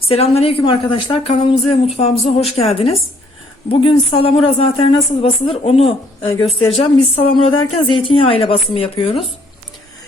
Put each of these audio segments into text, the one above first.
Selamünaleyküm arkadaşlar. Kanalımıza ve mutfağımıza hoş geldiniz. Bugün salamura zaten nasıl basılır onu e, göstereceğim. Biz salamura derken zeytinyağı ile basımı yapıyoruz.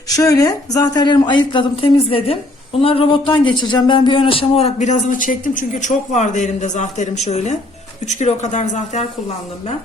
Şöyle zaterlerimi ayıkladım, temizledim. Bunları robottan geçireceğim. Ben bir ön aşama olarak birazını çektim çünkü çok vardı elimde zahterim şöyle. 3 kilo kadar zahter kullandım ben.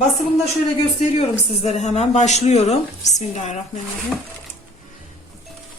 Basımını da şöyle gösteriyorum sizlere hemen. Başlıyorum. Bismillahirrahmanirrahim.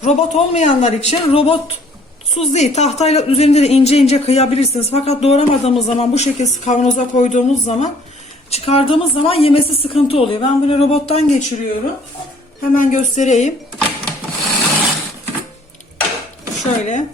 Robot olmayanlar için robot suz değil tahtayla üzerinde de ince ince kıyabilirsiniz. Fakat doğramadığımız zaman bu şekilde kavanoza koyduğumuz zaman çıkardığımız zaman yemesi sıkıntı oluyor. Ben bunu robottan geçiriyorum. Hemen göstereyim. Şöyle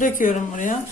döküyorum buraya.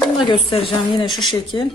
Bunu da göstereceğim yine şu şekil.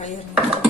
Dakika.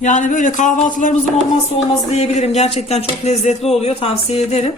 Yani böyle kahvaltılarımızın olmazsa olmazı diyebilirim. Gerçekten çok lezzetli oluyor. Tavsiye ederim.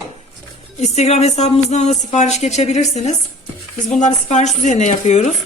Instagram hesabımızdan da sipariş geçebilirsiniz. Biz bunları sipariş üzerine yapıyoruz.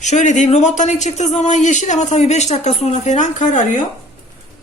Şöyle diyeyim robottan ilk çıktığı zaman yeşil ama tabii 5 dakika sonra falan kararıyor.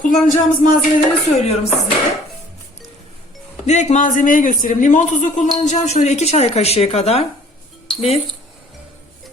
Kullanacağımız malzemeleri söylüyorum sizlere. Direkt malzemeyi göstereyim. Limon tuzu kullanacağım. Şöyle 2 çay kaşığı kadar. 1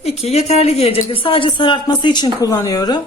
2 yeterli gelecektir. Sadece sarartması için kullanıyorum.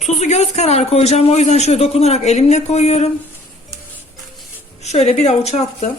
Tuzu göz kararı koyacağım. O yüzden şöyle dokunarak elimle koyuyorum. Şöyle bir avuç attım.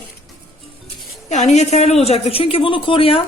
Yani yeterli olacaktır. Çünkü bunu koruyan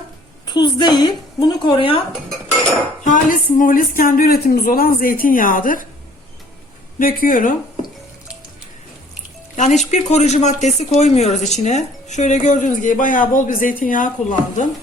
tuz değil. Bunu koruyan halis molis kendi üretimimiz olan zeytinyağıdır. Döküyorum. Yani hiçbir koruyucu maddesi koymuyoruz içine. Şöyle gördüğünüz gibi bayağı bol bir zeytinyağı kullandım.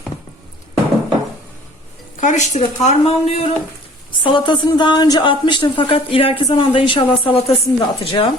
Karıştırıp harmanlıyorum. Salatasını daha önce atmıştım fakat ileriki zamanda inşallah salatasını da atacağım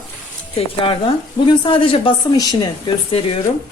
tekrardan. Bugün sadece basım işini gösteriyorum.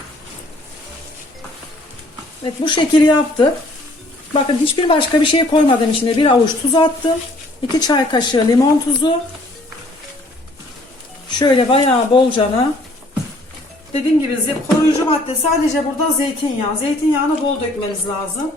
Evet bu şekil yaptık. Bakın hiçbir başka bir şey koymadım içine. Bir avuç tuz attım. 2 çay kaşığı limon tuzu. Şöyle bayağı bolcana. Dediğim gibi koruyucu madde sadece burada zeytinyağı. Zeytinyağını bol dökmeniz lazım.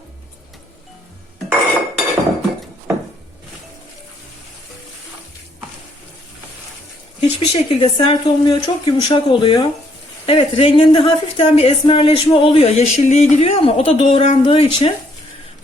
Hiçbir şekilde sert olmuyor. Çok yumuşak oluyor. Evet renginde hafiften bir esmerleşme oluyor. Yeşilliği gidiyor ama o da doğrandığı için.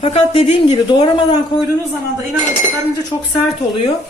Fakat dediğim gibi doğramadan koyduğunuz zaman da inanın çıkarınca çok sert oluyor.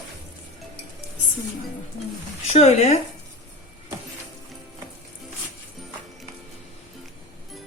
Şöyle.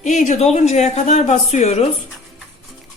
İyice doluncaya kadar basıyoruz.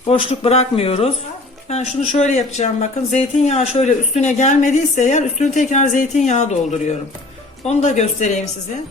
Boşluk bırakmıyoruz. Ben şunu şöyle yapacağım bakın. Zeytinyağı şöyle üstüne gelmediyse eğer üstünü tekrar zeytinyağı dolduruyorum. Onu da göstereyim size.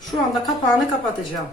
Şu anda kapağını kapatacağım.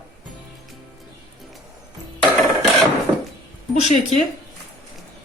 Bu şekil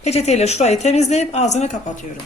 peçeteyle şurayı temizleyip ağzını kapatıyorum.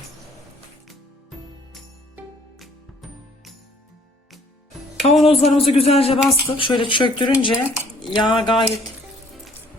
Kavanozlarımızı güzelce bastık. Şöyle çöktürünce yağ gayet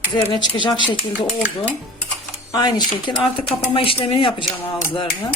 üzerine çıkacak şekilde oldu. Aynı şekil artık kapama işlemini yapacağım ağızlarını.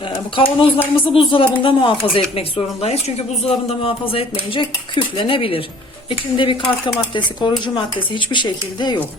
Ee, bu kavanozlarımızı buzdolabında muhafaza etmek zorundayız. Çünkü buzdolabında muhafaza etmeyince küflenebilir. İçinde bir katkı maddesi, koruyucu maddesi hiçbir şekilde yok.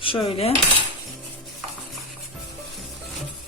Şöyle.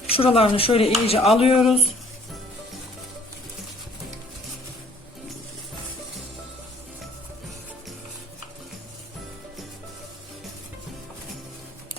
Şuralarını şöyle iyice alıyoruz.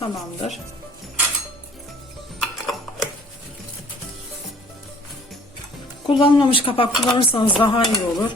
Tamamdır. Kullanılmamış kapak kullanırsanız daha iyi olur.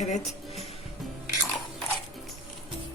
Evet.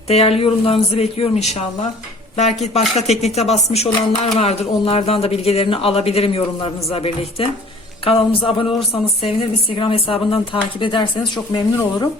Değerli yorumlarınızı bekliyorum inşallah. Belki başka teknikte basmış olanlar vardır. Onlardan da bilgilerini alabilirim yorumlarınızla birlikte. Kanalımıza abone olursanız sevinirim. Instagram hesabından takip ederseniz çok memnun olurum.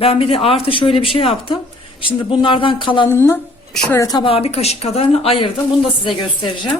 Ben bir de artı şöyle bir şey yaptım. Şimdi bunlardan kalanını şöyle tabağa bir kaşık kadarını ayırdım. Bunu da size göstereceğim.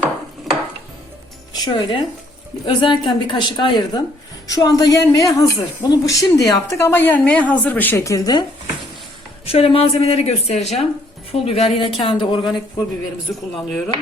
Şöyle özellikle bir kaşık ayırdım. Şu anda yenmeye hazır. Bunu bu şimdi yaptık ama yenmeye hazır bir şekilde. Şöyle malzemeleri göstereceğim. Pul biber yine kendi organik pul biberimizi kullanıyorum.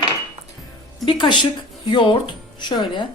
Bir kaşık yoğurt. Şöyle.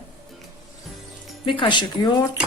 Bir kaşık yoğurt.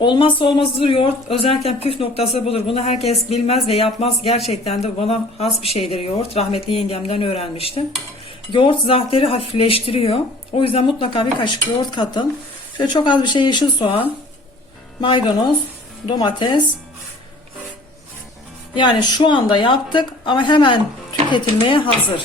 Olmazsa olmazdır yoğurt. Özellikle püf noktası budur. Bunu herkes bilmez ve yapmaz. Gerçekten de bana has bir şeydir yoğurt. Rahmetli yengemden öğrenmiştim. Yoğurt zahteri hafifleştiriyor. O yüzden mutlaka bir kaşık yoğurt katın. Şöyle çok az bir şey yeşil soğan, maydanoz, domates. Yani şu anda yaptık ama hemen tüketilmeye hazır.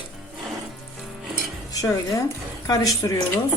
Şöyle karıştırıyoruz.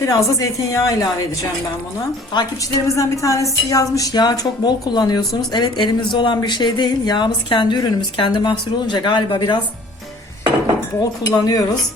Biraz da zeytinyağı ilave edeceğim ben buna. Takipçilerimizden bir tanesi yazmış yağ çok bol kullanıyorsunuz. Evet elimizde olan bir şey değil. Yağımız kendi ürünümüz, kendi mahsul olunca galiba biraz bol kullanıyoruz.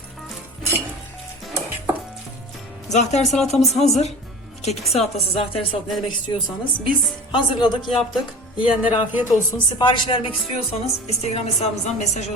Zahter salatamız hazır. Kekik salatası, zahter salatası ne demek istiyorsanız. Biz hazırladık, yaptık. Yiyenlere afiyet olsun. Sipariş vermek istiyorsanız Instagram hesabımızdan mesaj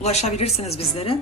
ulaşabilirsiniz bizlere.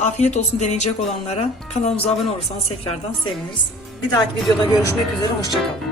Afiyet olsun deneyecek olanlara. Kanalımıza abone olursanız tekrardan seviniriz. Bir dahaki videoda görüşmek üzere. Hoşçakalın.